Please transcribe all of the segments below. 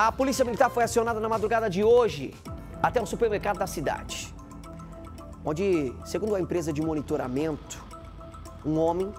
A polícia militar foi acionada na madrugada de hoje até um supermercado da cidade, onde, segundo a empresa de monitoramento, um homem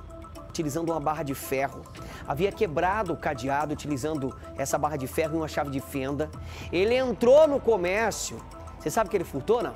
utilizando uma barra de ferro havia quebrado o cadeado utilizando essa barra de ferro e uma chave de fenda. Ele entrou no comércio. Você sabe que ele furtou, não?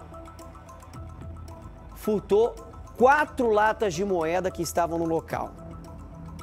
Furtou quatro latas de moeda que estavam no local.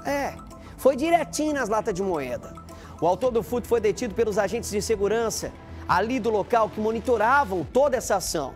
É, foi direitinho nas latas de moeda. O autor do furto foi detido pelos agentes de segurança ali do local que monitoravam toda essa ação.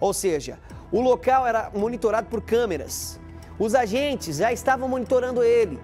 Ou seja, o local era monitorado por câmeras. Os agentes já estavam monitorando ele.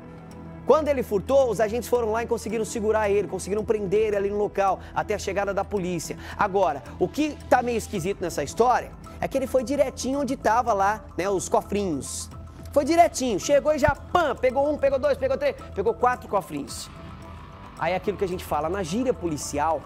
Quando ele furtou, os agentes foram lá e conseguiram segurar ele, conseguiram prender ele ali no local, até a chegada da polícia. Agora, o que tá meio esquisito nessa história é que ele foi direitinho onde tava lá, né, os cofrinhos. Foi direitinho, chegou e já, pam, pegou um, pegou dois, pegou três, pegou quatro cofrinhos. Aí aquilo que a gente fala, na gíria policial,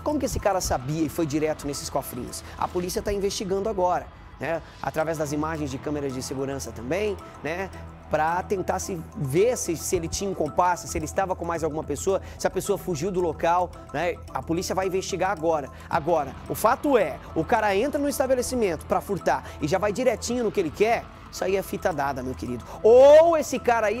como que esse cara sabia e foi direto nesses cofrinhos? A polícia está investigando agora, né? Através das imagens de câmeras de segurança também, né? Para tentar se ver se, se ele tinha um compasso, se ele estava com mais alguma pessoa, se a pessoa fugiu do local, né? A polícia vai investigar agora. Agora, o fato é, o cara entra no estabelecimento para furtar e já vai direitinho no que ele quer, isso aí é fita dada, meu querido. Ou esse cara aí,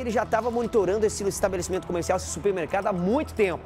ele já estava monitorando esse estabelecimento comercial, esse supermercado há muito tempo.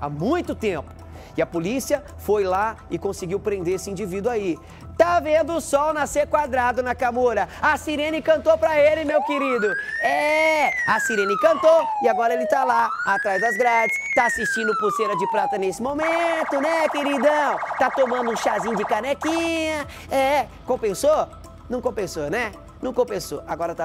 Há muito tempo. E a polícia foi lá e conseguiu prender esse indivíduo aí. Tá vendo o sol nascer quadrado na Camura? A Sirene cantou pra ele, meu querido. É, a Sirene cantou e agora ele tá lá, atrás das grades, tá assistindo Pulseira de Prata nesse momento, né, queridão? Tá tomando um chazinho de canequinha. É, compensou? Não compensou, né? Não compensou. Agora tá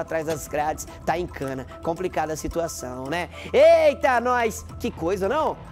atrás das grades, tá em cana. Complicada a situação, né? Eita, nós! Que coisa, não?